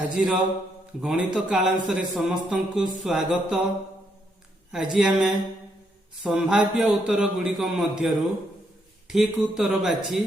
ଆଜିର ଗଣିତ କାଳାଂଶରେ ସମସ୍ତଙ୍କୁ ସ୍ୱାଗତ ଆଜି ଆମେ ସମ୍ଭାବ୍ୟ ଉତ୍ତର ଗୁଡ଼ିକ ମଧ୍ୟରୁ ଠିକ୍ ଉତ୍ତର ବାଛି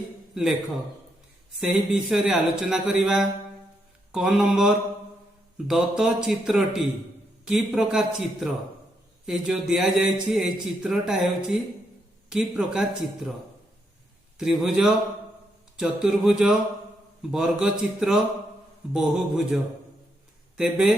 ଲେଖ ସେହି ବିଷୟରେ ଆଲୋଚନା କରିବା କ ନମ୍ବର ଦତ ଚିତ୍ରଟି କି ପ୍ରକାର ଚିତ୍ର ଏ ଯେଉଁ ଦିଆଯାଇଛି ଏହି ଚିତ୍ରଟା ହେଉଛି କି ପ୍ରକାର ଚିତ୍ର ତ୍ରିଭୁଜ ଚତୁର୍ଭୁଜ ବର୍ଗ ଚିତ୍ର বহুଭୁଜ ତେବେ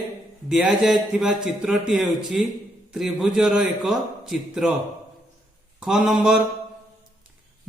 ଦିଆଯାଇଥିବା ଚିତ୍ରଟି ହେଉଛି ତ୍ରିଭୁଜର ଏକ ଚିତ୍ର খ ନମ୍ବର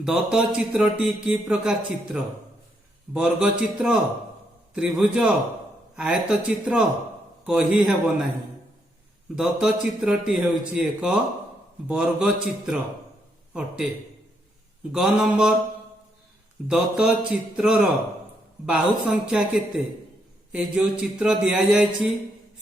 ଦତ୍ତ ଚିତ୍ରଟି କି ପ୍ରକାର ଚିତ୍ର ବର୍ଗଚିତ୍ର ତ୍ରିଭୁଜ ଆୟତ ଚିତ୍ର କହି ହେବ ନାହିଁ ଦତ୍ତ ଚିତ୍ରଟି ହେଉଛି ଏକ ବର୍ଗଚିତ୍ର ଅଟେ ଗ ନମ୍ବର ଦତ୍ତ ଚିତ୍ରର ବାହୁ ସଂଖ୍ୟା କେତେ ଏ ଯେଉଁ ଚିତ୍ର ଦିଆଯାଇଛି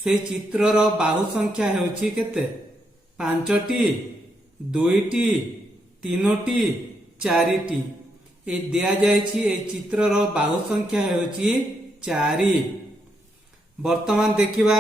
সেই চিত্রর বাহু সংখ্যা হচ্ছে কেতে পাঁচটি দুইটি তিনোটি চারিটি এই দিয়া যাইছি এই চিত্রর বাহু সংখ্যা হচ্ছে চারি বর্তমান দেখিবা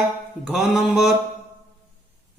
ঘ নম্বর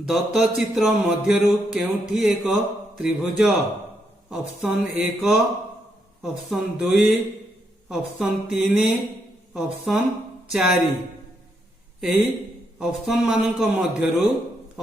দত্ত চিত্র মধ্যরু কেউঠি এক ত্রিভুজ অপশন এক অপশন দুই অপশন তিন অপশন ଚାରି ଏହି ଅପସନମାନଙ୍କ ମଧ୍ୟରୁ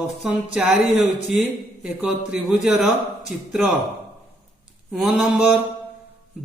ଅପସନ ଚାରି ହେଉଛି ଏକ ତ୍ରିଭୁଜର ଚିତ୍ର ୱାନ୍ ନମ୍ବର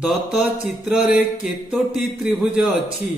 ଦତ୍ତ ଚିତ୍ରରେ କେତୋଟି ତ୍ରିଭୁଜ ଅଛି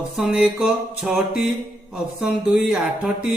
ଅପସନ ଏକ ଛଅଟି ଅପସନ ଦୁଇ ଆଠଟି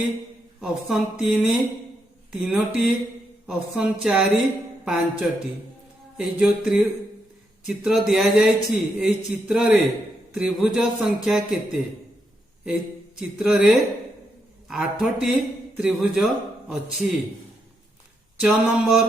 ଅପସନ ତିନି ତିନୋଟି ଅପସନ ଚାରି ପାଞ୍ଚଟି এই যে চিত্র দিয়া যাইছি এই চিত্রে ত্রিভুজ সংখ্যা কেতে এই চিত্রে আঠটি ত্রিভুজ অছি চ নম্বর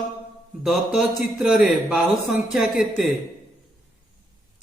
দত্ত চিত্রে বাহু সংখ্যা কেতে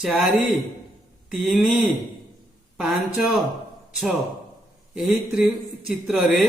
চারি ତିନି ପାଞ୍ଚ ଛଅ ଏହି ଚିତ୍ରରେ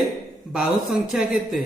ବାହୁ ସଂଖ୍ୟା କେତେ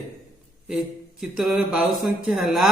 ଏହି ଚିତ୍ରରେ ବାହୁ ସଂଖ୍ୟା ହେଲା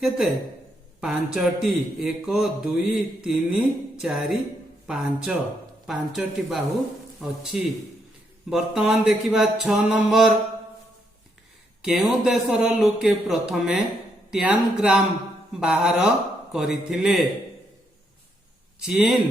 କେତେ ପାଞ୍ଚଟି ଏକ ଦୁଇ ତିନି ଚାରି ପାଞ୍ଚ ପାଞ୍ଚଟି ବାହୁ ଅଛି ବର୍ତ୍ତମାନ ଦେଖିବା ଛଅ ନମ୍ବର କେଉଁ ଦେଶର ଲୋକେ ପ୍ରଥମେ ଟ୍ୟାନଗ୍ରାମ ବାହାର କରିଥିଲେ ଚୀନ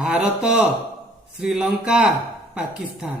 ଭାରତ ଶ୍ରୀଲଙ୍କା ପାକିସ୍ତାନ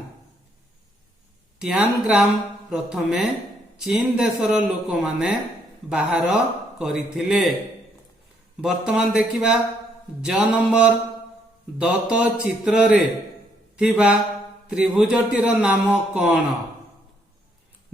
ଟ୍ୟାନଗ୍ରାମ ପ୍ରଥମେ ଚୀନ ଦେଶର ଲୋକମାନେ ବାହାର କରିଥିଲେ ବର୍ତ୍ତମାନ ଦେଖିବା ଜ ନମ୍ବର ଦତ ଚିତ୍ରରେ ଥିବା ତ୍ରିଭୁଜଟିର ନାମ କ'ଣ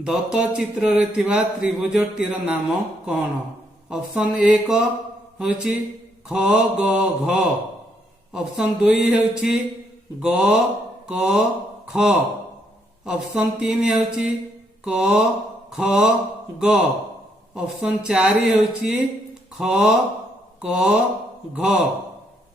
ଦତ ଚିତ୍ରରେ ଥିବା ତ୍ରିଭୁଜଟିର ନାମ କ'ଣ ଅପସନ୍ ଏକ ହେଉଛି ଖ ଗ ଘ ଅପସନ୍ ଦୁଇ ହେଉଛି ଗ କ ଖ ଅପସନ୍ ତିନି ହେଉଛି କ ଖ ଗ ଅପସନ୍ ଚାରି ହେଉଛି ଖ କ ଘ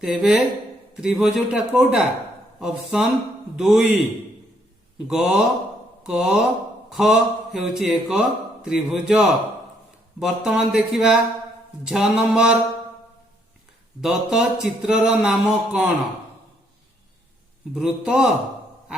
ତେବେ ତ୍ରିଭୁଜଟା କୋଉଟା ଅପସନ୍ ଦୁଇ ଗ କ ଖ ହେଉଛି ଏକ ତ୍ରିଭୁଜ ବର୍ତ୍ତମାନ ଦେଖିବା ଝ ନମ୍ବର ଦତ ଚିତ୍ରର ନାମ କ'ଣ ବୃତ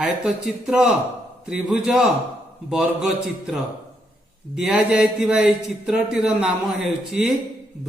ଆୟତ ଚିତ୍ର ତ୍ରିଭୁଜ ବର୍ଗ ଚିତ୍ର ଦିଆଯାଇଥିବା ଏହି ଚିତ୍ରଟିର ନାମ ହେଉଛି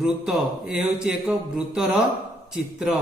ବୃତ ଏ ହେଉଛି ଏକ ବୃତର ଚିତ୍ର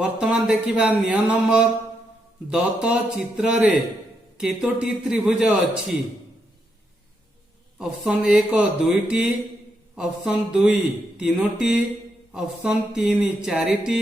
ବର୍ତ୍ତମାନ ଦେଖିବା ନିୟ ନମ୍ବର ଦତ୍ତ ଚିତ୍ରରେ କେତୋଟି ତ୍ରିଭୁଜ ଅଛି ଅପସନ୍ ଏକ ଦୁଇଟି ଅପସନ୍ ଦୁଇ ତିନୋଟି ଅପସନ୍ ତିନି ଚାରିଟି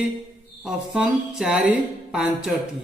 ଅପସନ୍ ଚାରି ପାଞ୍ଚଟି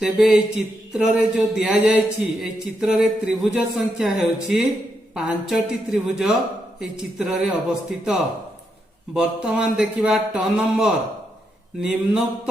ତେବେ ଏଇ ଚିତ୍ରରେ ଯେଉଁ ଦିଆଯାଇଛି ଏଇ ଚିତ୍ରରେ ତ୍ରିଭୁଜ ସଂଖ୍ୟା ହେଉଛି ପାଞ୍ଚଟି ତ୍ରିଭୁଜ ଏଇ ଚିତ୍ରରେ ଅବସ୍ଥିତ ବର୍ତ୍ତମାନ ଦେଖିବା ଟ ନମ୍ବର ନିମ୍ନୋକ୍ତ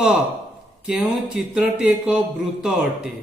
କେଉଁ ଚିତ୍ରଟି ଏକ ବୃତ୍ତ ଅଟେ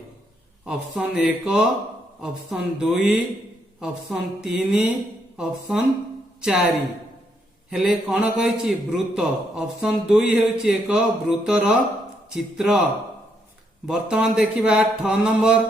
ଅପସନ୍ ଏକ ଅପସନ୍ ଦୁଇ ଅପସନ୍ ତିନି ଅପସନ୍ ଚାରି ହେଲେ କ'ଣ କହିଛି ବୃତ୍ତ ଅପସନ୍ ଦୁଇ ହେଉଛି ଏକ ବୃତ୍ତର ଚିତ୍ର ବର୍ତ୍ତମାନ ଦେଖିବା ଆଠ ନମ୍ବର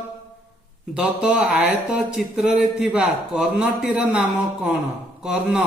ଦତ୍ତ ଆୟତ ଚିତ୍ରରେ ଥିବା କର୍ଣ୍ଣଟିର ନାମ କ'ଣ କର୍ଣ୍ଣ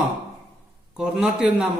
କର୍ଣ୍ଣଟିର ନାମ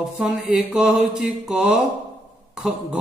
অপশন এক হচ্ছে ক ঘ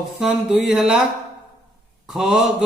অপশন দুই হেলা খ গ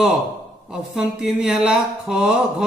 অপশন তিন হেলা খ ঘ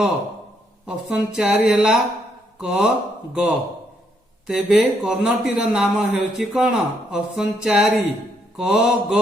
অপশন চারি হেলা ক গ ତେବେ କର୍ଣ୍ଣଟିର ନାମ ହେଉଛି କ'ଣ ଅପସନ୍ ଚାରି କ ଗ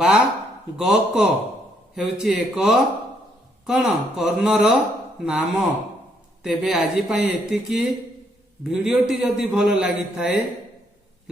ବା ଗ କ ହେଉଛି ଏକ କ'ଣ କର୍ଣ୍ଣର ନାମ ତେବେ ଆଜି ପାଇଁ ଏତିକି ভিডিওটি যদি ভালো লাগি থাকে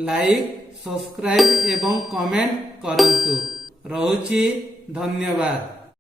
লাইক সবসক্রাইব এবং কমেন্ট করন্তু রহুচি ধন্যবাদ